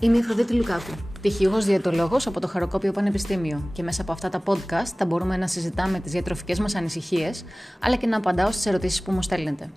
Είμαι η Φροντίτη Λουκάκου, πτυχιούχος διαιτολόγος από το Χαροκόπιο Πανεπιστήμιο και μέσα από αυτά τα podcast θα μπορούμε να συζητάμε τις διατροφικές μας ανησυχίες αλλά και να απαντάω στις ερωτήσεις που μου στέλνετε.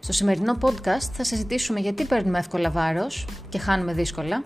Στο σημερινό podcast θα συζητήσουμε γιατί παίρνουμε εύκολα βάρος και χάνουμε δύσκολα.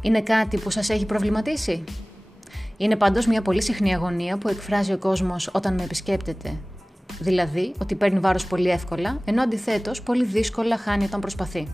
Είναι κάτι που σας έχει προβληματίσει; Είναι πάντως μια πολύ συχνή αγωνία που εκφράζει ο κόσμος όταν με επισκέπτεται. Δηλαδή ότι παίρνει βάρος πολύ εύκολα, ενώ αντιθέτως πολύ δύσκολα χάνει όταν προσπαθεί.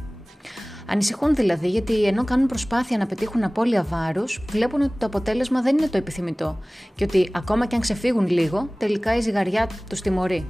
Ανησυχούν δηλαδή γιατί ενώ κάνουν προσπάθεια να πετύχουν απώλεια βάρους, βλέπουν ότι το αποτέλεσμα δεν είναι το επιθυμητό και ότι ακόμα και αν ξεφύγουν λίγο, τελικά η ζυγαριά τους τιμωρεί.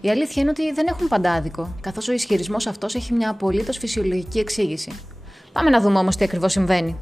Η αλήθεια είναι ότι δεν έχουν παντάδικο, καθώς ο ισχυρισμός αυτός έχει μια απολύτως φυσιολογική εξήγηση. Πάμε να δούμε όμως τι ακριβώς συμβαίνει.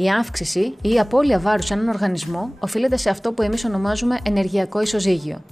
Η αύξηση ή η απώλεια βάρους σε έναν οργανισμό οφείλεται σε αυτό που εμείς ονομάζουμε ενεργειακό ισοζύγιο.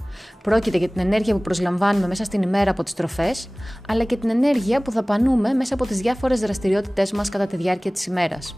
Πρόκειται για την ενέργεια που προσλαμβάνουμε μέσα στην ημέρα από τις τροφές, αλλά και την ενέργεια που δαπανούμε μέσα από τις διάφορες δραστηριότητές μας κατά τη διάρκεια της ημέρας.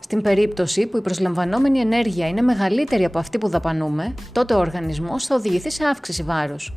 Στην περίπτωση που η προσλαμβανόμενη ενέργεια είναι μεγαλύτερη από αυτή που δαπανούμε, τότε ο οργανισμός θα οδηγηθεί σε αύξηση βάρους.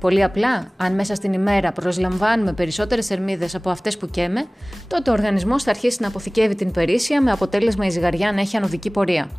Πολύ απλά, αν μέσα στην ημέρα προσλαμβάνουμε περισσότερες θερμίδες από αυτές που καίμε, τότε ο οργανισμός θα αρχίσει να αποθηκεύει την περίσσια με αποτέλεσμα η ζυγαριά να έχει ανωδική πορεία.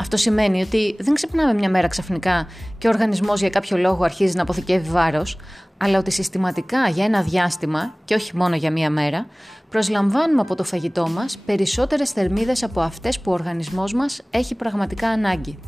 Αυτό σημαίνει ότι δεν ξυπνάμε μια μέρα ξαφνικά και ο οργανισμός για κάποιο λόγο αρχίζει να αποθηκεύει βάρος, αλλά ότι συστηματικά για ένα διάστημα, και όχι μόνο για μία μέρα, προσλαμβάνουμε από το φαγητό μας περισσότερες θερμίδες από αυτές που ο οργανισμός μας έχει πραγματικά ανάγκη.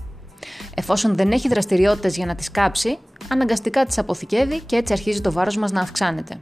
Εφόσον δεν έχει δραστηριότητες για να τις κάψει, αναγκαστικά τις αποθηκεύει και έτσι αρχίζει το βάρος μας να αυξάνεται.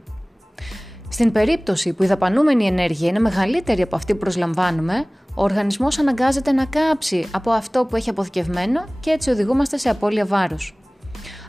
Στην περίπτωση που η δαπανούμενη ενέργεια είναι μεγαλύτερη από αυτή που προσλαμβάνουμε, ο οργανισμός αναγκάζεται να κάψει από αυτό που έχει αποθηκευμένο και έτσι οδηγούμαστε σε απώλεια βάρους.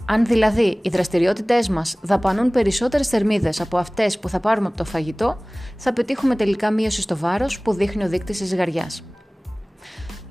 Αν δηλαδή οι δραστηριότητές μας δαπανούν περισσότερες θερμίδες από αυτές που θα πάρουμε από το φαγητό, θα πετύχουμε τελικά μείωση στο βάρος που δείχνει ο δείκτης της ζυγαριάς.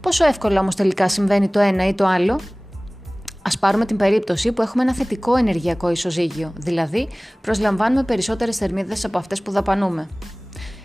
Πόσο εύκολα όμως τελικά συμβαίνει το ένα ή το άλλο; Α πάρουμε την περίπτωση που έχουμε ένα θετικό ενεργειακό ισοζύγιο, δηλαδή προσλαμβάνουμε περισσότερες θερμίδες από αυτές που δαπανούμε.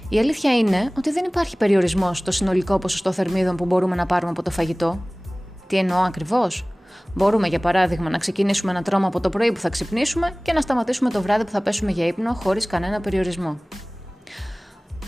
Η αλήθεια είναι ότι δεν υπάρχει περιορισμός στο συνολικό ποσοστό θερμίδων που μπορούμε να πάρουμε από το φαγητό. Τι εννοώ ακριβώς; Μπορούμε, για παράδειγμα, να ξεκινήσουμε ένα τρόμο από το πρωί που θα ξυπνήσουμε και να σταματήσουμε το βράδυ που θα πέσουμε για ύπνο χωρίς κανένα περιορισμό.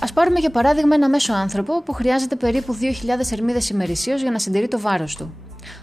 Α πάρουμε για παράδειγμα ένα μέσο άνθρωπο που χρειάζεται περίπου 2.000 θερμίδες ημερησίως για να συντηρεί το βάρος του.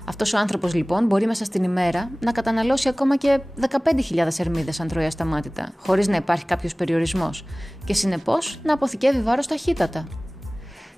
Αυτός ο άνθρωπος λοιπόν μπορεί μέσα στην ημέρα να καταναλώσει ακόμα και 15.000 θερμίδες αν τρώει ασταμάτητα, χωρίς να υπάρχει κάποιος περιορισμός, και συνεπώς να αποθηκεύει βάρος ταχύτατα.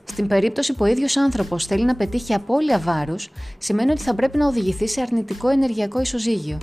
Στην περίπτωση που ο ίδιος άνθρωπος θέλει να πετύχει απώλεια βάρους, σημαίνει ότι θα πρέπει να οδηγηθεί σε αρνητικό ενεργειακό ισοζύγιο.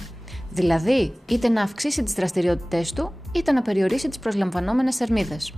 Δηλαδή, είτε να αυξήσει τις δραστηριότητές του, είτε να περιορίσει τις προσλαμβανόμενες θερμίδες.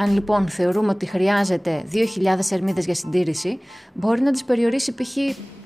Αν λοιπόν θεωρούμε ότι χρειάζεται 2.000 θερμίδες για συντήρηση, μπορεί να τις περιορίσει π.χ.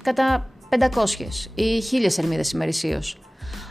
κατά 500 ή 1.000 θερμίδες ημερησίως.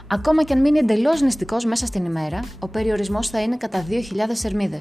Ακόμα και αν μείνει εντελώς νηστικός μέσα στην ημέρα, ο περιορισμός θα είναι κατά 2.000 θερμίδε.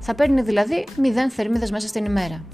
Θα παίρνει δηλαδή 0 θερμίδε μέσα στην ημέρα.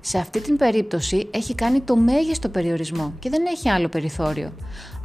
Σε αυτή την περίπτωση έχει κάνει το μέγιστο περιορισμό και δεν έχει άλλο περιθώριο.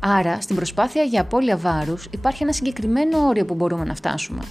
Άρα, στην προσπάθεια για απώλεια βάρους υπάρχει ένα συγκεκριμένο όριο που μπορούμε να φτάσουμε.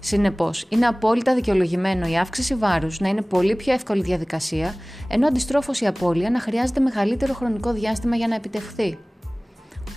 Συνεπώς, είναι απόλυτα δικαιολογημένο η αύξηση βάρους να είναι πολύ πιο εύκολη διαδικασία, ενώ αντιστρόφως η απώλεια να χρειάζεται μεγαλύτερο χρονικό διάστημα για να επιτευχθεί.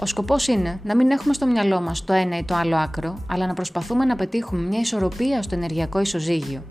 Ο σκοπός είναι να μην έχουμε στο μυαλό μας το ένα ή το άλλο άκρο, αλλά να προσπαθούμε να πετύχουμε μια ισορροπία στο ενεργειακό ισοζύγιο.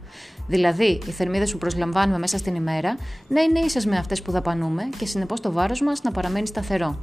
Δηλαδή, οι θερμίδες που προσλαμβάνουμε μέσα στην ημέρα να είναι ίσες με αυτές που δαπανούμε και συνεπώς το βάρος μας να παραμένει σταθερό.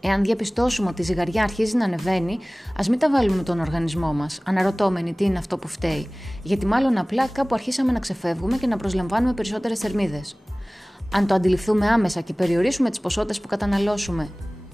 Εάν διαπιστώσουμε ότι η ζυγαριά αρχίζει να ανεβαίνει, ας μην τα βάλουμε τον οργανισμό μας, αναρωτώμενοι τι είναι αυτό που φταίει, γιατί μάλλον απλά κάπου αρχίσαμε να ξεφεύγουμε και να προσλαμβάνουμε περισσότερες θερμίδες. Αν το αντιληφθούμε άμεσα και περιορίσουμε τις ποσότητες που καταναλώσουμε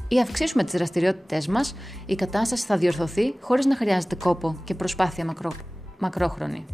ή αυξήσουμε τις δραστηριότητές μας, η κατάσταση θα διορθωθεί χωρίς να χρειάζεται κόπο και προσπάθεια μακρό... μακρόχρονη.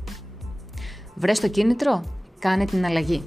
Βρες το κίνητρο, κάνε την αλλαγή.